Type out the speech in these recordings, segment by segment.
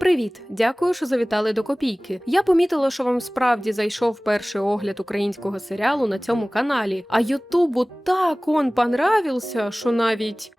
Привіт, дякую, що завітали до копійки. Я помітила, що вам справді зайшов перший огляд українського серіалу на цьому каналі. А Ютубу так он понравився, що навіть.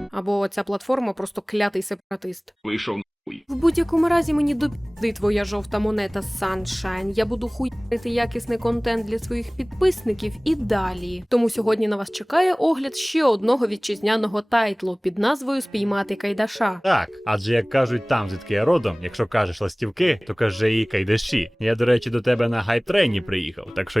Або ця платформа просто клятий сепаратист. Вийшов. В будь-якому разі мені допізди твоя жовта монета Sunshine. Я буду хуйнити якісний контент для своїх підписників і далі. Тому сьогодні на вас чекає огляд ще одного вітчизняного тайтлу під назвою Спіймати Кайдаша. Так, адже як кажуть там, звідки я родом, якщо кажеш ластівки, то каже і кайдаші. Я, до речі, до тебе на гайп-трейні приїхав, так що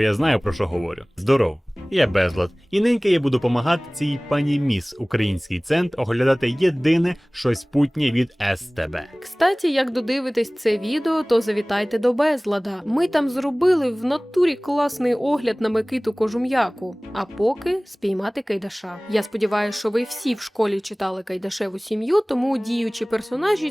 я знаю про що говорю. Здоров, я безлад. І нинька я буду допомагати цій пані міс український центр оглядати єдине щось путнє від СТБ. Кстаті, як додивитесь це відео, то завітайте до Безлада. Ми там зробили в натурі класний огляд на Микиту Кожум'яку. А поки спіймати Кайдаша. Я сподіваюся, що ви всі в школі читали Кайдашеву сім'ю, тому діючі персонажі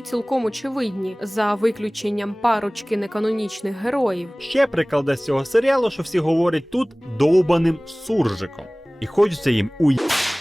цілком очевидні, за виключенням парочки неканонічних героїв. Ще прикладе з цього серіалу, що всі говорять тут довбаним суржиком. І хочеться їм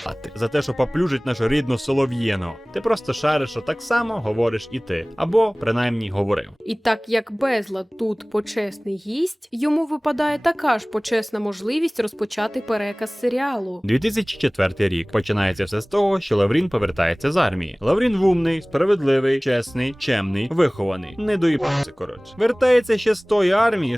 уїбати за те, що поплюжить нашу рідну солов'єну. Ти просто шариш, що так само говориш і ти, або принаймні говорив. І так як Безлад тут почесний гість, йому випадає така ж почесна можливість розпочати переказ серіалу. 2004 рік починається все з того, що Лаврін повертається з армії. Лаврін вумний, справедливий, чесний, чемний, вихований. Не доїбався, коротше. Вертається ще з тої армії,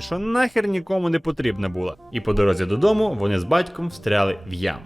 що нахер нікому не потрібна була. І по дорозі додому вони з батьком встряли в яму.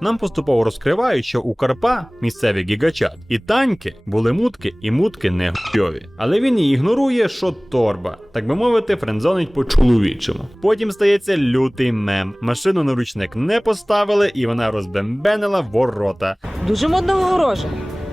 Нам поступово розкривають, що у Карпа місцеві гігачат і таньки були мутки, і мутки не гуйові. Але він її ігнорує, що торба, так би мовити, френдзонить по чоловічому. Потім стається лютий мем. Машину на ручник не поставили, і вона розбембенила ворота. Дуже модного гороша.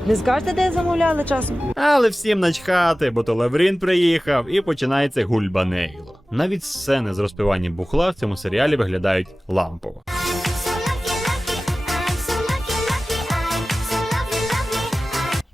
Не скажете, де замовляли часом? Але всім начхати, бо то Лаврін приїхав і починається гульбанейло. Навіть сцени з розпиванням бухла в цьому серіалі виглядають лампово.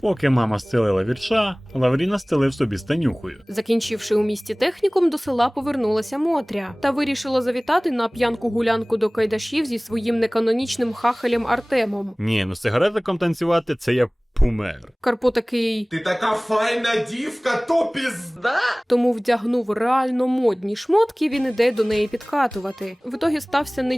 Поки мама стелила вірша, Лавріна стелив собі станюхою. Закінчивши у місті технікум, до села повернулася Мотря та вирішила завітати на п'янку гулянку до кайдашів зі своїм неканонічним хахалем Артемом. Ні, ну з сигаретиком танцювати це я помер. Карпо такий Ти така файна дівка, то пізда. тому вдягнув реально модні шмотки. Він іде до неї підкатувати. В ітогі стався не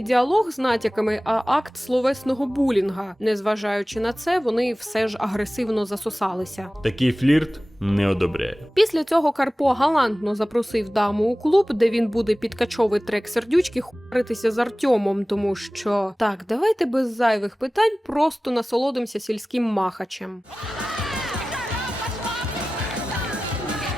діалог з натяками, а акт словесного булінга. Незважаючи на це, вони все ж агресивно засосалися. Такий флірт не одобряю. Після цього Карпо галантно запросив даму у клуб, де він буде під качовий трек сердючки хуяритися з Артемом, тому що так, давайте без зайвих питань просто насолодимося сільським махачем.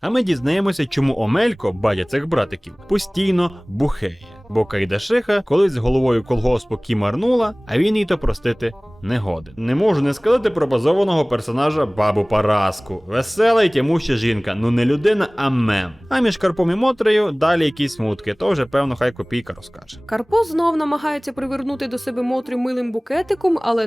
А ми дізнаємося, чому Омелько, батя цих братиків, постійно бухеє. Бо Кайдашиха колись з головою колгоспу кімарнула, а він їй то простити не годен. Не можу не сказати про базованого персонажа бабу Параску. Весела й тямуща жінка, ну не людина, а мем. А між Карпом і Мотрею далі якісь смутки, то вже певно хай копійка розкаже. Карпо знов намагається привернути до себе Мотрю милим букетиком, але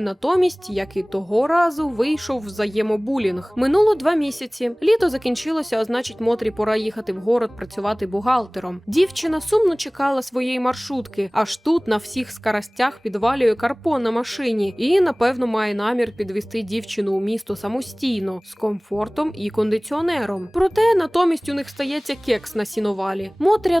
натомість, як і того разу, вийшов взаємобулінг. Минуло два місяці. Літо закінчилося, а значить, Мотрі пора їхати в город працювати бухгалтером. Дівчина сумно чекала своєї маршрутки, аж тут на всіх скоростях підвалює Карпо на машині і, напевно, має намір підвести дівчину у місто самостійно з комфортом і кондиціонером. Проте натомість у них стається кекс на сіновалі. Мотря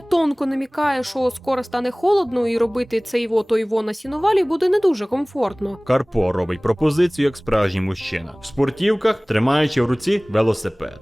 тонко намікає, що скоро стане холодно, і робити цей во той во на сіновалі буде не дуже комфортно. Карпо робить пропозицію як справжній мужчина в спортівках, тримаючи в руці велосипед.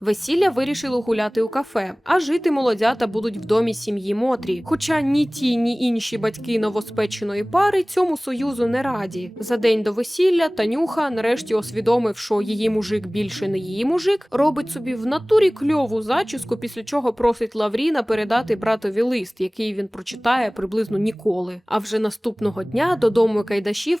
Весілля вирішили гуляти у кафе, а жити молодята будуть в домі сім'ї Мотрі. Хоча ні ті, ні інші батьки новоспеченої пари цьому союзу не раді. За день до весілля Танюха, нарешті освідомив, що її мужик більше не її мужик, робить собі в натурі кльову зачіску, після чого просить Лавріна передати братові лист, який він прочитає приблизно ніколи. А вже наступного дня додому Кайдашів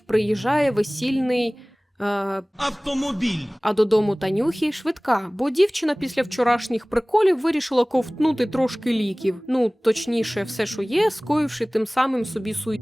приїжджає весільний. Е, Автомобіль. а додому Танюхі швидка, бо дівчина після вчорашніх приколів вирішила ковтнути трошки ліків. Ну точніше, все, що є, скоївши тим самим собі суй.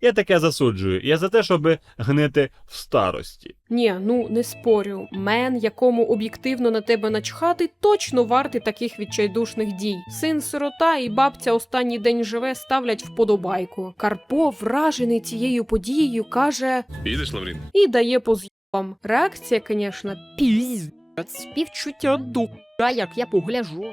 Я таке засуджую. Я за те, щоб гнити в старості. Ні, ну не спорю. Мен, якому об'єктивно на тебе начхати, точно вартий таких відчайдушних дій. Син сирота і бабця останній день живе ставлять вподобайку. Карпо, вражений цією подією, каже Їдеш, Лаврін? і дає по з'їбам. Реакція, звісно, піз. Співчуття дура, як я погляжу.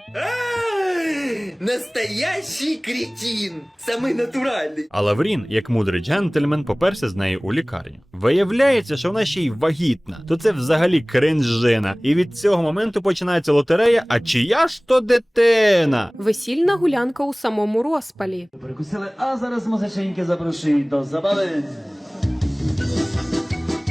Настоящий кретин! Самый натуральный! А Лаврін, як мудрий джентльмен, поперся з нею у лікарню. Виявляється, що вона ще й вагітна, то це взагалі кринжина. І від цього моменту починається лотерея. А чия ж то дитина? Весільна гулянка у самому розпалі. Перекусили, а зараз музиченьки запрошують до забави.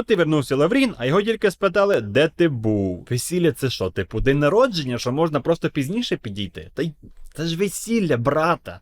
От і вернувся Лаврін, а його тільки спитали, де ти був. Весілля це що, типу, день народження, що можна просто пізніше підійти? Та й це ж весілля, брата.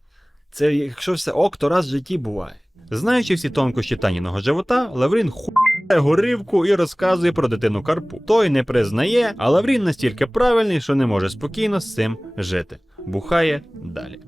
Це якщо все ок, то раз в житті буває. Знаючи всі тонкощі таніного живота, Лаврін хує горівку і розказує про дитину Карпу. Той не признає, а Лаврін настільки правильний, що не може спокійно з цим жити. Бухає далі.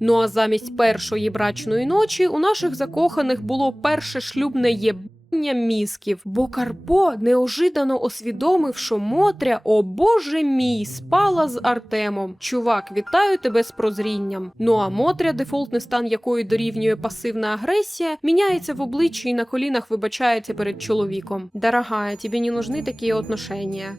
Ну а замість першої брачної ночі у наших закоханих було перше шлюбне єбання мізків, бо Карпо неожиданно усвідомив, що Мотря, о боже мій, спала з Артемом. Чувак, вітаю тебе з прозрінням. Ну а Мотря, дефолтний стан якої дорівнює пасивна агресія, міняється в обличчі і на колінах вибачається перед чоловіком. Дорогая, тобі не нужны такі отношення.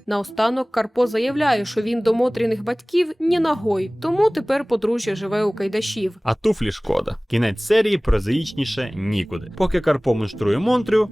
Наостанок Карпо заявляє, що він до Мотріних батьків не нагой, тому тепер подружжя живе у Кайдашів. А туфлі шкода. Кінець серії прозаїчніше нікуди. Поки Карпо монструє Монтрю,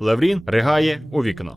Лаврін ригає у вікно.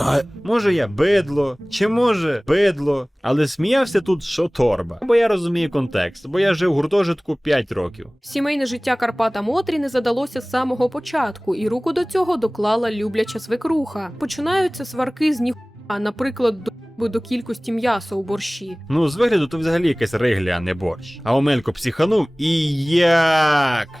Може я бидло, чи може бидло, але сміявся тут, що торба. Бо я розумію контекст, бо я жив в гуртожитку 5 років. Сімейне життя Карпата Мотрі не задалося з самого початку, і руку до цього доклала любляча свекруха. Починаються сварки з ніхуя, наприклад, до до кількості м'яса у борщі. Ну, з вигляду то взагалі якась ригля, а не борщ. А Омелько психанув і як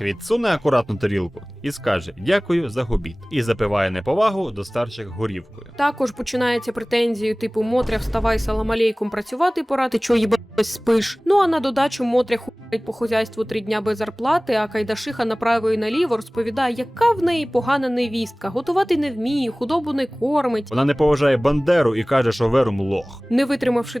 відсуне акуратну тарілку і скаже дякую за гобіт. І запиває неповагу до старших горівкою. Також починається претензію типу Мотря, вставай салам алейкум працювати пора, ти чого їбалась спиш. Ну а на додачу Мотря хуярить по хозяйству три дня без зарплати, а Кайдашиха направо і наліво розповідає, яка в неї погана невістка, готувати не вміє, худобу не кормить. Вона не поважає Бандеру і каже, що Верум лох. Не витримавши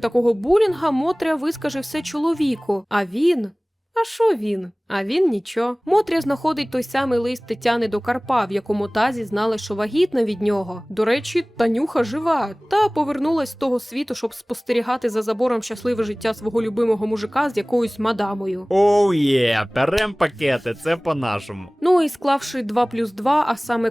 такого булінга, Мотря вискаже все чоловіку. А він. А що він? А він нічого. Мотря знаходить той самий лист Тетяни до Карпа, в якому та зізнала, що вагітна від нього. До речі, Танюха жива, та повернулась з того світу, щоб спостерігати за забором щасливе життя свого любимого мужика з якоюсь мадамою. Оу є, берем пакети, це по-нашому. Ну і склавши 2 плюс 2, а саме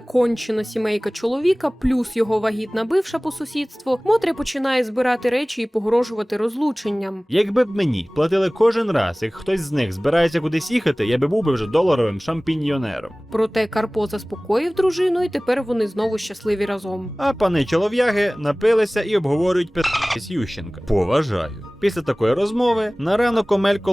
кончена сімейка чоловіка, плюс його вагітна бивша по сусідству, Мотря починає збирати речі і погрожувати розлученням. Якби б мені платили кожен раз, як хтось з них збирається кудись їхати, я би був би вже доларовим шампіньйонером. Проте Карпо заспокоїв дружину, і тепер вони знову щасливі разом. А пани чолов'яги напилися і обговорюють пи***сь Ющенка. Поважаю. Після такої розмови на ранок Омелько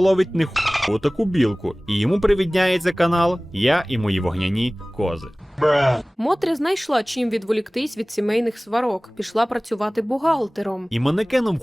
ловить не ху таку білку, і йому привідняється канал Я і мої вогняні кози. Мотря знайшла чим відволіктись від сімейних сварок, пішла працювати бухгалтером І манекеном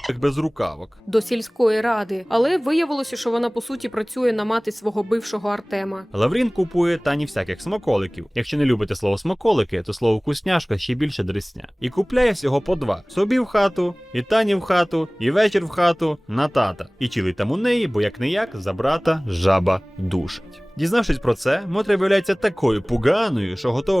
без рукавок. до сільської ради, але виявилося, що вона по суті працює на мати свого бившого Артема. Лаврін купує тані всяких смаколиків. Якщо не любите слово смаколики, то слово вкусняшка ще більше дресня. І купляє всього по два: собі в хату, і тані в хату, і вечір в хату на тата. І чилить там у неї, бо як не як за брата жаба душить. Дізнавшись про це, Мотря виявляється такою пуганою, що готова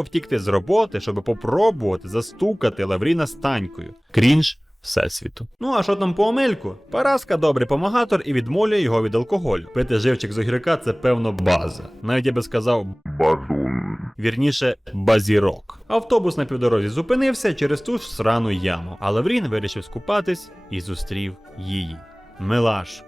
втікти з роботи, щоб попробувати застукати Лавріна з танькою. Крінж Всесвіту. Ну а що там по Омельку? Параска добрий помагатор і відмолює його від алкоголю. Пити живчик з огірка це певно база. Навіть я би сказав базун. Вірніше, базірок. Автобус на півдорозі зупинився через ту ж срану яму. але Врін вирішив скупатись і зустрів її. Милашку,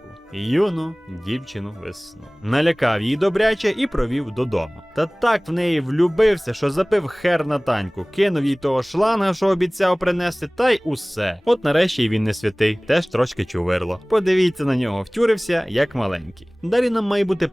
юну дівчину весну. Налякав її добряче і провів додому. Та так в неї влюбився, що запив хер на таньку, кинув їй того шланга, що обіцяв принести, та й усе. От нарешті й він не святий, теж трошки чувирло. Подивіться на нього, втюрився як маленький. Далі нам має бути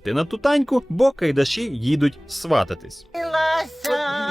поїбати на ту таньку, бо кайдаші їдуть свататись.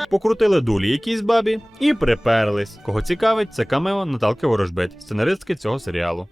Покрутили дулі якійсь бабі і приперлись. Кого цікавить, це камео Наталки Ворожбит, сценаристки цього серіалу.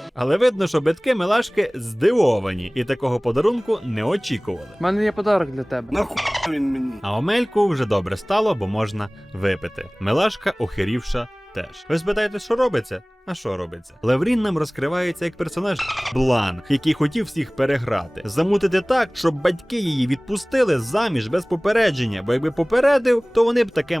Але видно, що батьки Милашки здивовані і такого подарунку не очікували. У мене є подарок для тебе. Нахуй він мені. А Омельку вже добре стало, бо можна випити. Милашка, охирівша, теж. Ви спитаєте, що робиться? А що робиться? Лаврін нам розкривається як персонаж Блан, який хотів всіх переграти, замутити так, щоб батьки її відпустили заміж без попередження, бо якби попередив, то вони б таке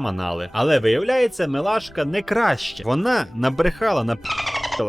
манали. Але виявляється, Милашка не краще. Вона набрехала на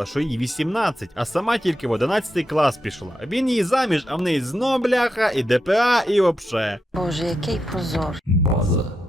що їй 18, а сама тільки в 11 клас пішла. Він її заміж, а в неї знов бляха, і ДПА, і обше. Боже, який позор.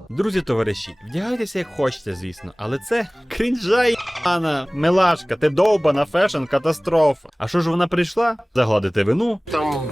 Друзі, товариші, вдягайтеся як хочете, звісно, але це крінжа Ана, милашка, ти довбана фешн катастрофа. А що ж вона прийшла? Загладити вину. Там.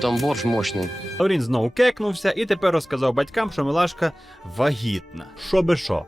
Там борщ мощний. Лаврін знову кекнувся і тепер розказав батькам, що милашка вагітна. Що би що?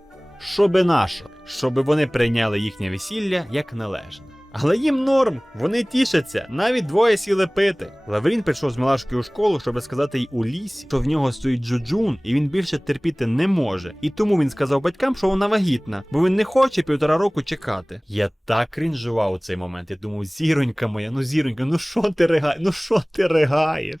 Що би нащо? Щоби вони прийняли їхнє весілля як належне. Але їм норм, вони тішаться, навіть двоє сіли пити. Лаврін прийшов з Милашкою у школу, щоб сказати їй у лісі, що в нього стоїть Джуджун, і він більше терпіти не може. І тому він сказав батькам, що вона вагітна, бо він не хоче півтора року чекати. Я так крінжував у цей момент. Я думав, зіронька моя, ну зіронька, ну що ти ригаєш? Ну що ти ригаєш?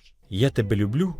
Я тебе люблю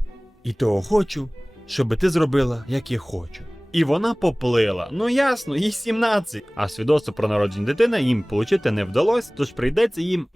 і того хочу, щоб ти зробила, як я хочу. І вона поплила. Ну ясно, їй 17. А свідоцтво про народження дитини їм получити не вдалося, тож прийдеться їм.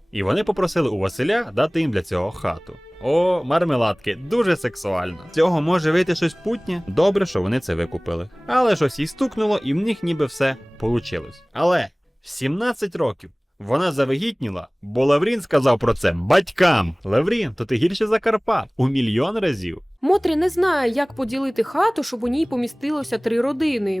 І вони попросили у Василя дати їм для цього хату. О, мармеладки, дуже сексуально. З Цього може вийти щось путнє. Добре, що вони це викупили. Але щось їй стукнуло, і в них ніби все получилось. Але в 17 років вона завагітніла, бо Лаврін сказав про це батькам. Лаврін, то ти гірше за Карпат у мільйон разів. Мотрі не знає, як поділити хату, щоб у ній помістилося три родини,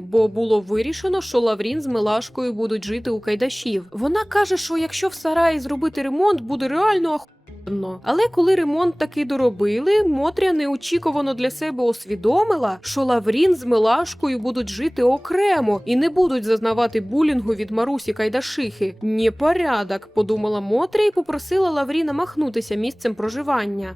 бо було вирішено, що Лаврін з Милашкою будуть жити у Кайдашів. Вона каже, що якщо в сараї зробити ремонт, буде реально ахуєнно. Але коли ремонт таки доробили, Мотря неочікувано для себе усвідомила, що Лаврін з Милашкою будуть жити окремо і не будуть зазнавати булінгу від Марусі Кайдашихи. Непорядок, подумала Мотря і попросила Лавріна махнутися місцем проживання.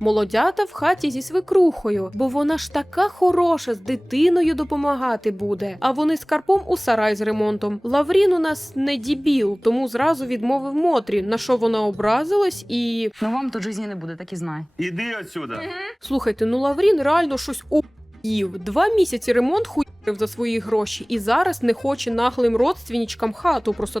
Молодята в хаті зі свекрухою, бо вона ж така хороша, з дитиною допомагати буде. А вони з Карпом у сарай з ремонтом. Лаврін у нас не дібіл, тому зразу відмовив Мотрі, на що вона образилась і. Ну вам тут житті не буде, так і знай. Іди отсюда. Слухайте, ну Лаврін реально щось уїв. Два місяці ремонт хуярив за свої гроші, і зараз не хоче наглим родственничкам хату просто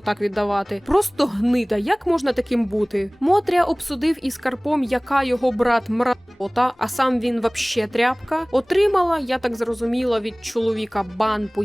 так віддавати. Просто гнида, як можна таким бути? Мотря обсудив із Карпом, яка його брат мразота, а сам він вообще тряпка. Отримала, я так зрозуміла, від чоловіка бан по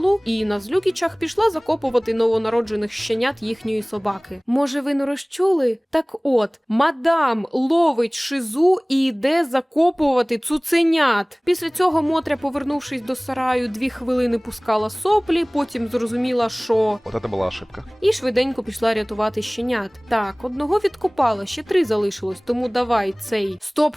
їблу, і на злюкічах пішла закопувати новонароджених щенят їхньої собаки. Може, ви не розчули? Так от, мадам ловить шизу і йде закопувати цуценят. Після цього Мотря, повернувшись до сараю, дві хвилини пускала соплі, потім зрозуміла, що От це була ошибка. і швиденько пішла рятувати щенят. Так, одного відкопала, ще три залишилось, тому давай цей. Стоп,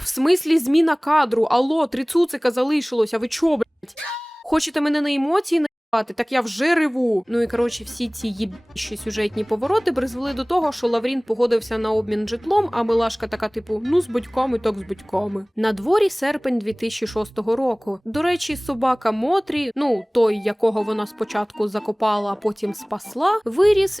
в смислі зміна кадру. Алло, три цуцика залишилось, а ви чо, блять? Хочете мене на емоції? Так я вже реву. Ну і коротше, всі ці їбіші сюжетні повороти призвели до того, що Лаврін погодився на обмін житлом, а Милашка така, типу, ну з батьками, так з батьками. На дворі серпень 2006 року. До речі, собака Мотрі, ну той, якого вона спочатку закопала, а потім спасла, виріс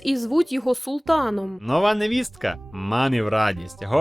і звуть його султаном. Нова невістка, мамі в радість. Го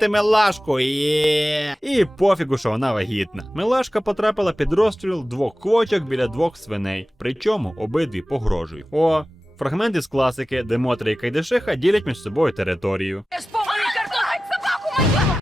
заїбати Милашку, є! І пофігу, що вона вагітна. Милашка потрапила під розстріл двох квочок біля двох свиней, причому обидві погрожують. О, фрагмент із класики, де Мотря і Кайдашиха ділять між собою територію.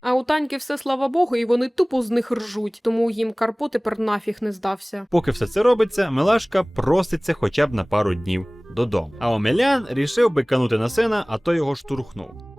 А у Таньки все слава Богу, і вони тупо з них ржуть, тому їм Карпо тепер нафіг не здався. Поки все це робиться, Милашка проситься хоча б на пару днів додому. А Омелян рішив биканути на сина, а то його штурхнув.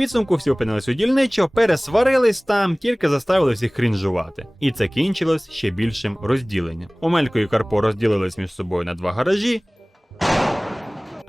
Підсумку всі опинились у дільничо, пересварились там, тільки заставили всіх крінжувати. І це кінчилось ще більшим розділенням. Омелько і Карпо розділились між собою на два гаражі.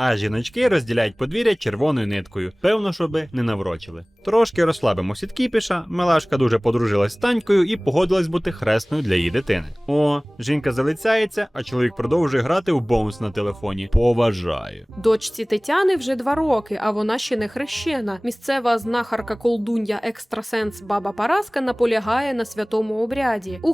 А жіночки розділяють подвір'я червоною ниткою, певно, щоби не наврочили. Трошки розслабимось від кіпіша, Милашка дуже подружилась з Танькою і погодилась бути хресною для її дитини. О, жінка залицяється, а чоловік продовжує грати у боунс на телефоні. Поважаю. Дочці Тетяни вже два роки, а вона ще не хрещена. Місцева знахарка колдунья екстрасенс баба Параска наполягає на святому обряді. У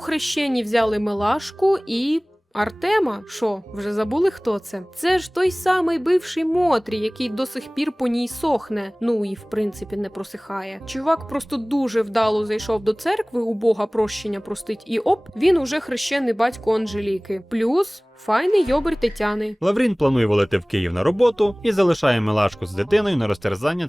хрещенні взяли милашку і. Артема? Що, вже забули хто це? Це ж той самий бивший Мотрі, який до сих пір по ній сохне. Ну і в принципі не просихає. Чувак просто дуже вдало зайшов до церкви, у Бога прощення простить, і оп, він уже хрещений батько Анжеліки. Плюс файний йобер Тетяни. Лаврін планує волити в Київ на роботу і залишає милашку з дитиною на розтерзання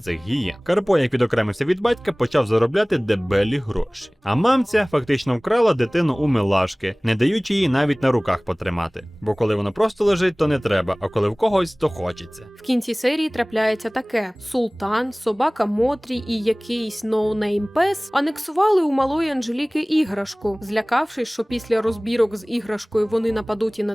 цих гієн. Карпо, як відокремився від батька, почав заробляти дебелі гроші. А мамця фактично вкрала дитину у милашки, не даючи її навіть на руках потримати. Бо коли воно просто лежить, то не треба, а коли в когось, то хочеться. В кінці серії трапляється таке: Султан, собака Мотрі і якийсь ноунейм пес анексували у малої Анжеліки іграшку. Злякавшись, що після розбірок з іграшкою вони нападуть і на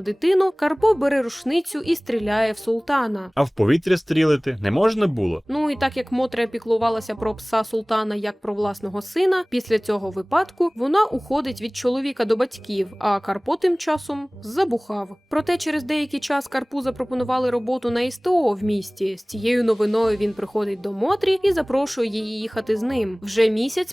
дитину, Карпо бере рушницю і стріляє в султана. А в повітря стрілити не можна було. Ну і так як Мотря піклувалася про пса султана як про власного сина, після цього випадку вона уходить від чоловіка до батьків, а Карпо тим часом забухав. Проте через деякий час Карпу запропонували роботу на СТО в місті. З цією новиною він приходить до Мотрі і запрошує її їхати з ним. Вже місяць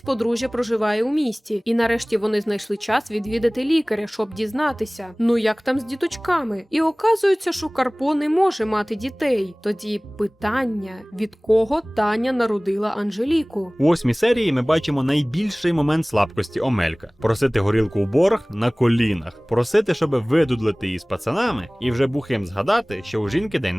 подружжя проживає у місті, і нарешті вони знайшли час відвідати лікаря, щоб дізнатися. Ну як там з діточками? І оказується, що Карпо не може мати дітей. Тоді питання: від кого Таня народила Анжеліку? У восьмій серії ми бачимо найбільший момент слабкості Омелька: просити горілку у борг на колінах, просити, щоб видудлити її з пацанами, і вже бухим згадати, що у жінки день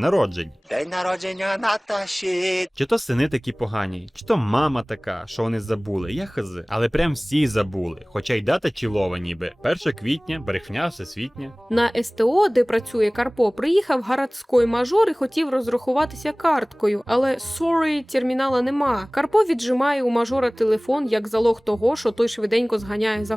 народжень. День народження Наташі. Чи то сини такі погані, чи то мама така, що вони забули, я хази. Але прям всі забули. Хоча й дата чілова ніби 1 квітня, брехня всесвітня. На СТО, де працює Карпо, приїхав городський мажор і хотів розрахуватися карткою, але sorry, термінала нема. Карпо віджимає у мажора телефон як залог того, що той швиденько зганяє за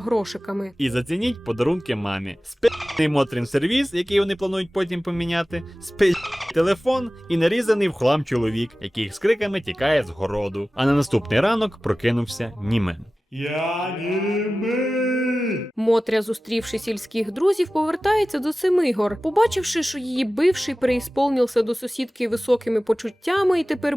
грошиками. І зацініть подарунки мамі. Спи***ний Мотрин сервіс, який вони планують потім поміняти, спи***ний телефон і нарізаний в хлам чоловік, який з криками тікає з городу. А на наступний ранок прокинувся німим. Я німий! Мотря, зустрівши сільських друзів, повертається до Семигор. Побачивши, що її бивший переісполнився до сусідки високими почуттями і тепер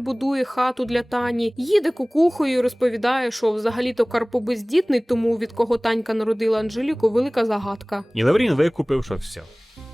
будує хату для Тані, їде кукухою і розповідає, що взагалі-то Карпо бездітний, тому від кого Танька народила Анжеліку, велика загадка. І Лаврін викупив, що все.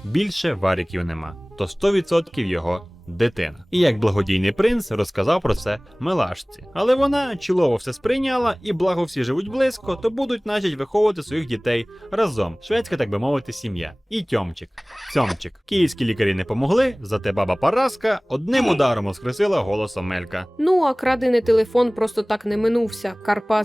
Більше варіків нема, то 100% його дитина. І як благодійний принц розказав про це Мелашці. Але вона чолово все сприйняла, і благо всі живуть близько, то будуть начать виховувати своїх дітей разом. Шведська, так би мовити, сім'я. І Тьомчик. Цьомчик. Київські лікарі не помогли, зате баба Параска одним ударом воскресила голосом Мелька. Ну а крадений телефон просто так не минувся. Карпа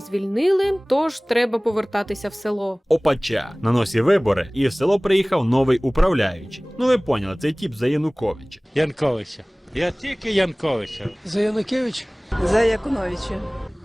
звільнили, тож треба повертатися в село. Опача на носі вибори, і в село приїхав новий управляючий. Ну ви поняли, цей тіп за Януковича. Янковича. Я тільки Янковича. За Янукевич? За Якуновича.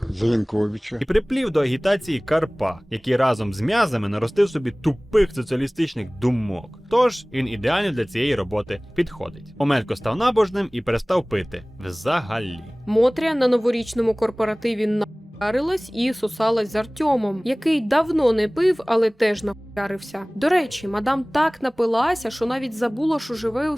За Янковича. і приплів до агітації Карпа, який разом з м'язами наростив собі тупих соціалістичних думок. Тож він ідеально для цієї роботи підходить. Омелько став набожним і перестав пити взагалі. Мотря на новорічному корпоративі нахуярилась і сосалась з Артемом, який давно не пив, але теж нахуярився. До речі, мадам так напилася, що навіть забула, що живе у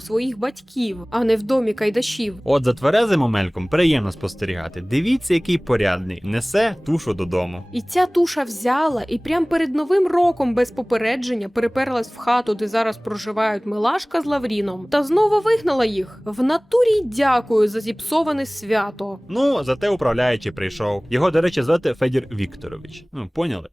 своїх батьків, а не в домі кайдашів. От за тверезим Омельком приємно спостерігати. Дивіться, який порядний несе тушу додому. І ця туша взяла і прям перед новим роком без попередження переперлась в хату, де зараз проживають Милашка з Лавріном, та знову вигнала їх. В натурі дякую за зіпсоване свято. Ну, зате управляючий прийшов. Його, до речі, звати Федір Вікторович. Ну, поняли?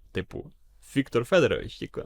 Типу, Віктор Федорович, тільки.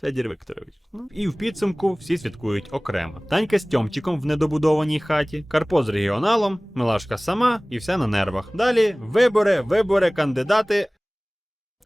Федір Вікторович. Ну, і в підсумку всі святкують окремо. Танька з Тьомчиком в недобудованій хаті, Карпо з регіоналом, Милашка сама і вся на нервах. Далі вибори, вибори, кандидати.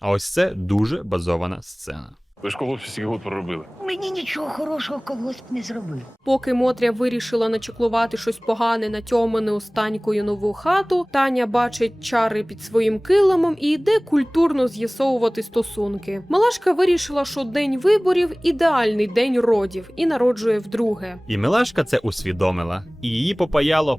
А ось це дуже базована сцена. Ви ж когось стільки год проробили. Мені нічого хорошого когось не зробив. Поки Мотря вирішила начеклувати щось погане на тьомане останькою нову хату, Таня бачить чари під своїм килимом і йде культурно з'ясовувати стосунки. Малашка вирішила, що день виборів ідеальний день родів і народжує вдруге. І Милашка це усвідомила. і її попаяло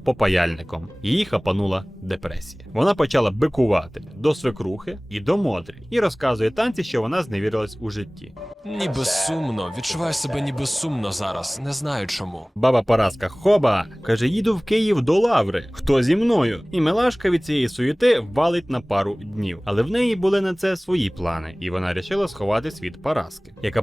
попаяльником. Її хапанула депресія. Вона почала бикувати до свекрухи і до Модрі, і розказує танці, що вона зневірилась у житті. Ніби сумно, відчуваю себе ніби сумно зараз, не знаю чому. Баба Параска Хоба каже: їду в Київ до Лаври. Хто зі мною? І Мелашка від цієї суєти валить на пару днів. Але в неї були на це свої плани, і вона рішила сховатись від Параски, яка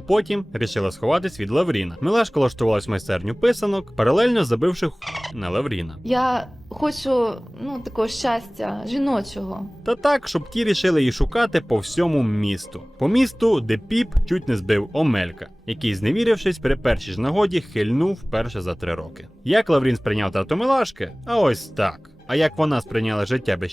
потім рішила сховатись від Лавріна. Мелашка влаштувалась в майстерню писанок, паралельно забивши х... на Лавріна. Я хочу, ну, такого щастя, жіночого. Та так, щоб ті рішили її шукати по всьому місту. По місту, де піп чуть не збив Омелька, який, зневірившись, при першій ж нагоді хильнув вперше за три роки. Як Лаврін сприйняв тату Милашки? А ось так. А як вона сприйняла життя без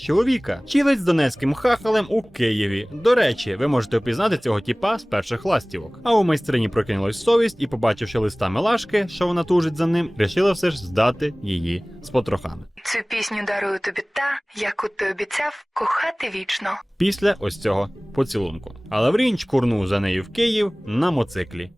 чоловіка? Чілець з донецьким хахалем у Києві. До речі, ви можете впізнати цього тіпа з перших ластівок. А у майстрині прокинулась совість і, побачивши листа Милашки, що вона тужить за ним, рішила все ж здати її з потрохами. Цю пісню дарую тобі та, яку ти обіцяв кохати вічно. після ось цього поцілунку. А Лаврін чкурнув за нею в Київ на моциклі.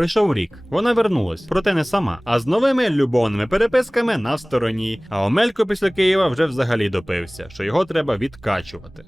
Пройшов рік. Вона вернулась, проте не сама, а з новими любовними переписками на стороні. А Омелько після Києва вже взагалі допився, що його треба відкачувати.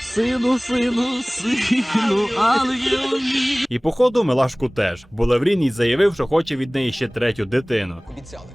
Сину, сину, сину, ангел мій. І походу Милашку теж, бо Лаврін їй заявив, що хоче від неї ще третю дитину. Обіцяли.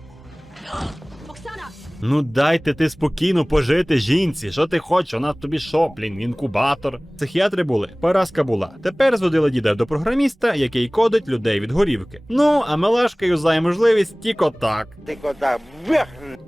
Ну дайте ти спокійно пожити жінці. Що ти хочеш? Вона тобі що, блін, інкубатор. Психіатри були, поразка була. Тепер зводила діда до програміста, який кодить людей від горівки. Ну, а Мелашка юзає можливість тільки так. Ти кота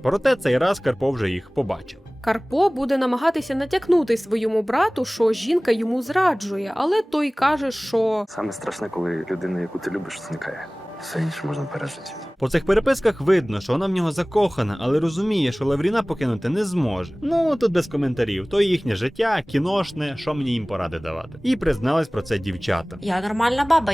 Проте цей раз Карпо вже їх побачив. Карпо буде намагатися натякнути своєму брату, що жінка йому зраджує, але той каже, що Саме страшне, коли людина, яку ти любиш, зникає. Все інше можна пережити. По цих переписках видно, що вона в нього закохана, але розуміє, що Лавріна покинути не зможе. Ну тут без коментарів, то їхнє життя, кіношне, що мені їм поради давати. І призналась про це дівчата. Я нормальна баба,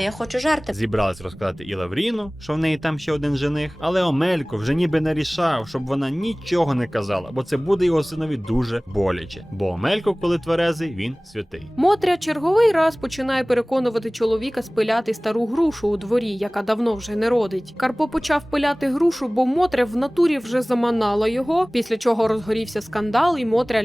я хочу жерти. Зібралась розказати і Лавріну, що в неї там ще один жених, але Омелько вже ніби не рішав, щоб вона нічого не казала, бо це буде його синові дуже боляче. Бо Омелько, коли тверезий, він святий. Мотря черговий раз починає переконувати чоловіка спиляти стару грушу у дворі, яка давно вже не родить. Карпо почав пиляти грушу, бо Мотря в натурі вже заманала його, після чого розгорівся скандал, і Мотря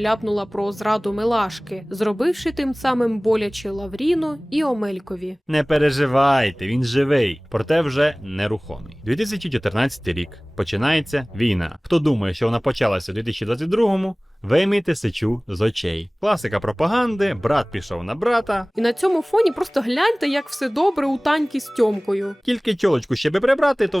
ляпнула про зраду Милашки, зробивши тим самим боляче Лавріну і Омелькові. Не переживайте, він живий, проте вже нерухомий. 2014 рік починається війна. Хто думає, що вона почалася у 2022-му, виймійте сечу з очей. Класика пропаганди, брат пішов на брата, І на цьому фоні просто гляньте, як все добре у таньки з Тьомкою. Тільки чолочку ще би прибрати, то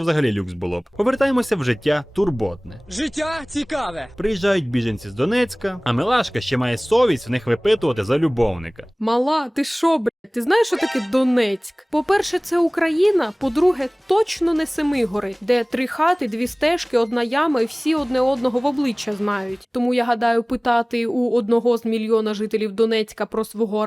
взагалі люкс було б. Повертаємося в життя турботне. Життя цікаве. Приїжджають біженці з Донецька, а Милашка ще має совість в них випитувати за любовника. Мала, ти що, блядь? Ти знаєш, що таке Донецьк? По-перше, це Україна. По-друге, точно не Семигори, де три хати, дві стежки, одна яма, і всі одне одного в обличчя знають. Тому я гадаю, питати у одного з мільйона жителів Донецька про свого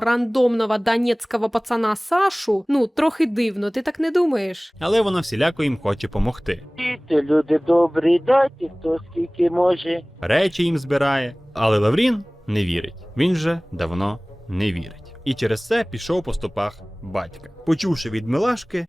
рандомного донецького пацана Сашу. Ну трохи дивно, ти так не думаєш? Але вона всіляко їм хоче помогти. Діти, люди добрі, дайте хто скільки може. Речі їм збирає. Але Лаврін не вірить. Він вже давно не вірить. І через це пішов по стопах батька. Почувши від Милашки,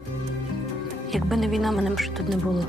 Якби не війна, мене б ще тут не було.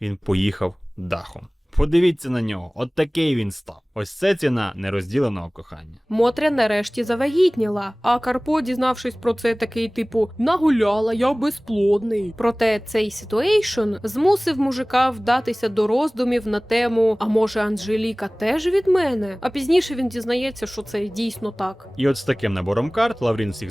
він поїхав дахом. Подивіться на нього, от такий він став. Ось це ціна нерозділеного кохання. Мотря нарешті завагітніла, а Карпо, дізнавшись про це, такий типу нагуляла, я безплодний. Проте цей ситуейшн змусив мужика вдатися до роздумів на тему: а може Анжеліка теж від мене? А пізніше він дізнається, що це дійсно так. І от з таким набором карт Лаврін всіх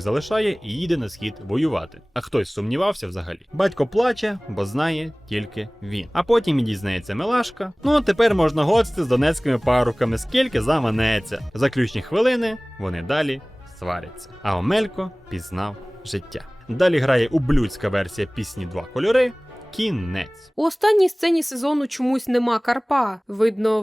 залишає і їде на схід воювати. А хтось сумнівався взагалі. Батько плаче, бо знає тільки він. А потім і дізнається Милашка. Ну тепер можна гоцти з донецькими парубками, скільки заманеться. Заключні хвилини вони далі сваряться. А Омелько пізнав життя. Далі грає ублюдська версія пісні Два кольори. Кінець. У останній сцені сезону чомусь нема Карпа. Видно,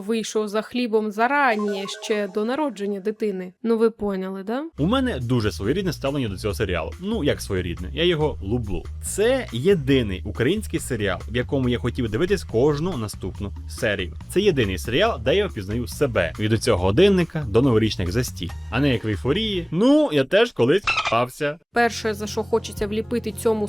вийшов за хлібом зарані ще до народження дитини. Ну ви поняли, да? У мене дуже своєрідне ставлення до цього серіалу. Ну як своєрідне, я його люблю. Це єдиний український серіал, в якому я хотів дивитись кожну наступну серію. Це єдиний серіал, де я впізнаю себе від цього годинника до новорічних застій, а не як в ейфорії. Ну я теж колись пався. Перше, за що хочеться вліпити цьому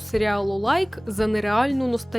серіалу лайк, за нереальну ностальгію.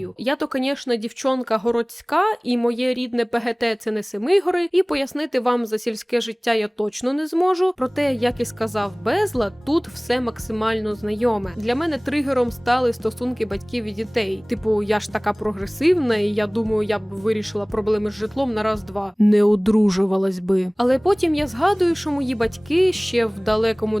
Я то, звісно, дівчонка городська, і моє рідне ПГТ це не Семигори, і пояснити вам за сільське життя я точно не зможу. Проте, як і сказав Безла, тут все максимально знайоме. Для мене тригером стали стосунки батьків і дітей. Типу, я ж така прогресивна, і я думаю, я б вирішила проблеми з житлом на раз-два. Не одружувалась би. Але потім я згадую, що мої батьки ще в далекому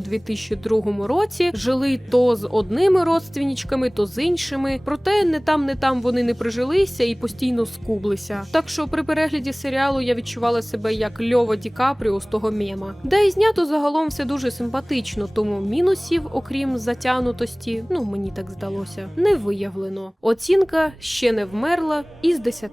2002 році жили то з одними родственничками, то з іншими. Проте не там, не там вони не прижилися і постійно скублися. Так що при перегляді серіалу я відчувала себе як Льова Ді Капріо з того мема. Де і знято загалом все дуже симпатично, тому мінусів, окрім затянутості, ну мені так здалося, не виявлено. Оцінка ще не вмерла із 10.